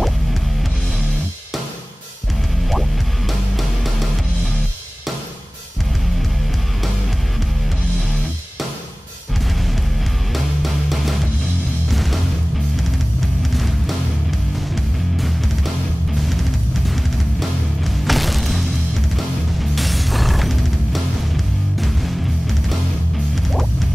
you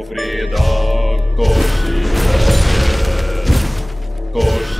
Kors i magen. Kors i magen.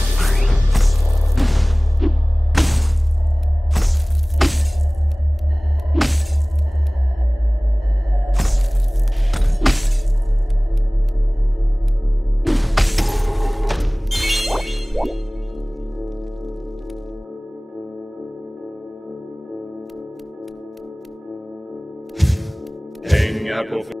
Jakob.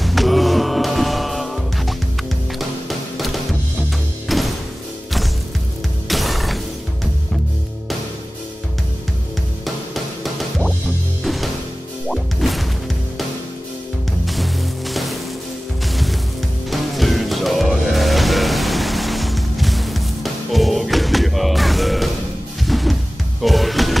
God.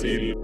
sill.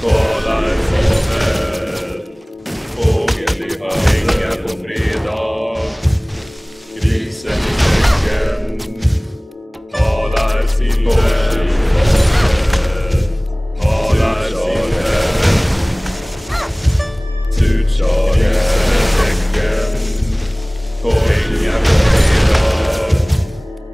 For life.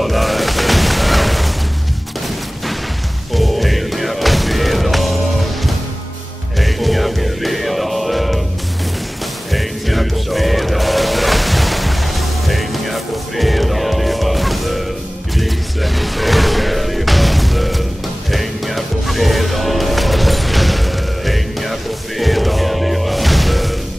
for life.